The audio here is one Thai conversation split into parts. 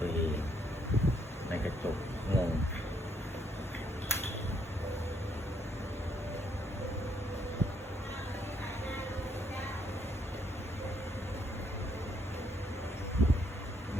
ตัวเอง ในกระจกงง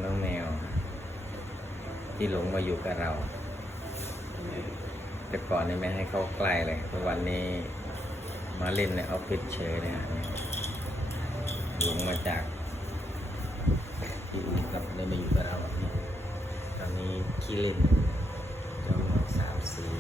น้องแมว ที่หลงมาอยู่กับเรา แต่ก่อนนี่ไม่ให้เข้าใกล้เลยแต่วันนี้มาเล่นในออฟฟิศเฉยเลยฮะหลงมาจาก ที่อื่นกับเลยมาอยู่กับเราแบบนี้ตอนนี้ขี้เล่นจำนวนสามสี่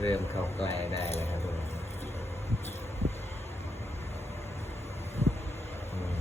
เริ่มเข้าใกล้ได้แล้วครับทุกคนอืม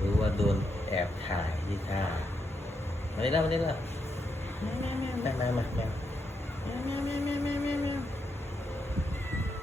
รู้ว่าโดนแอบถ่ายที่ท่ามาได้แล้วมาได้แล้วแมวแมวแมวแมวแมวแมวแมวแมวแมวแมวแมว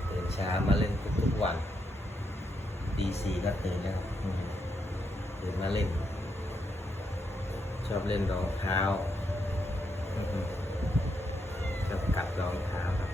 ตื่นเช้ามาเล่นทุกๆวัน ดีสี่ก็ตื่นแล้วตื่นมาเล่น ชอบเล่นรองเท้าชอบกัดรองเท้าครับ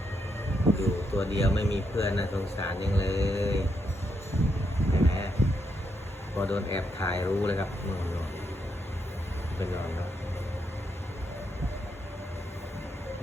อยู่ตัวเดียวไม่มีเพื่อนนะสงสารยังเลยเห็นไหมพอโดนแอบถ่ายรู้เลยครับนอนนอนเป็นนอนครับ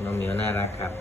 น้องเหมียวน่ารักครับ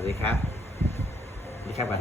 วัสดีครับสวัสดีครับไป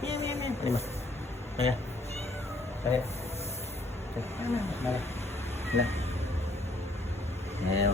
เมียวเมียวเมียวนี่มามาเลยมาเลยมาเลยมาเลยแล้ว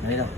มาเลยลูก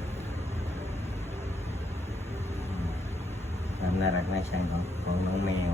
ความน่ารักน่าชังของของน้องแมว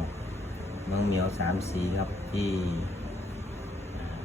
น้องเหมียวสามสีครับที่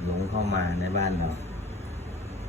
หลงเข้ามาในบ้านเรา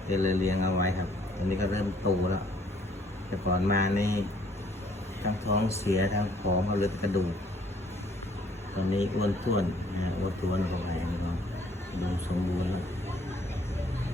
ก็เลยเลี้ยงเอาไว้ครับ ตอนนี้ก็เริ่มโตแล้ว แต่ก่อนมานี่ทั้งท้องเสียทั้งผอมเอาเหลือแต่กระดูก ตอนนี้อ้วนท้วนนะอ้วนท้วนเข้าไปนี่ก็ดูสมบูรณ์แล้ว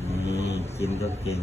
นี่กินก็เก่ง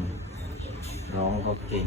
ร้องก็เก่ง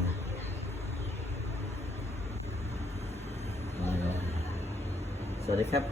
สวัสดีครับ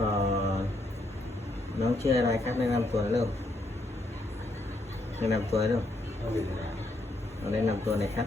น้องชื่ออะไรครับแนะนำตัวยเร็วแนะนำตัวยเร็ว เอาแนะนำตัวหน่อยครับ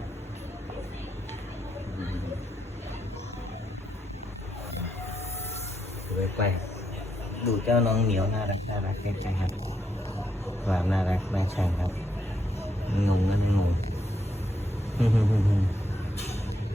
ดูไปไป ดูเจ้าน้องเหนียวน่ารักน่ารักจังครับความน่ารักน่าชังครับ งงนั่นงง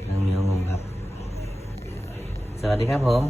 น้องเหนียวงงครับ สวัสดีครับผม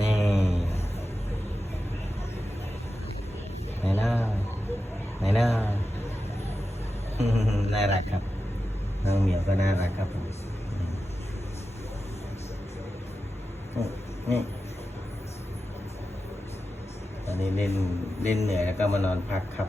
นี่หน้าไหนหน้า น่ารักครับ น้องเหมียวก็น่ารักครับผมนี่ตอนนี้เล่นเล่นเหนื่อยแล้วก็มานอนพักครับ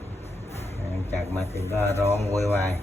หลังจากมาถึงก็ร้องโวยวาย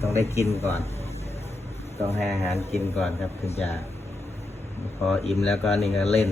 ต้องได้กินก่อน ต้องให้อาหารกินก่อนครับถึงจะพออิ่มแล้วก็นี่ก็เล่น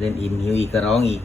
เล่นอิ่มหิวอีกก็ร้องอีก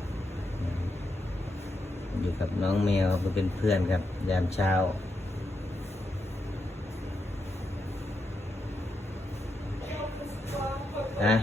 อยู่กับน้องแมวก็เป็นเพื่อนครับ ยามเช้าอะ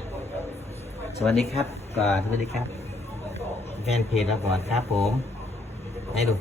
สวัสดีครับก่อนสวัสดีครับแฟนเพจเราก่อนครับผมไหนดู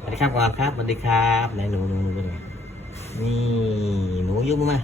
สวัสดีครับก่อนครับสวัสดีครับไหนหนูหนูหนูเป็นไงนี่หนูยกมือมา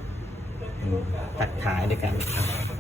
อืมตักถ่ายด้วยกัน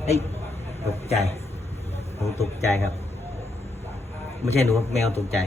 เอ้ยตกใจหนูตกใจครับ ไม่ใช่หนูแมวตกใจ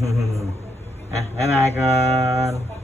哼 哼来拜拜哥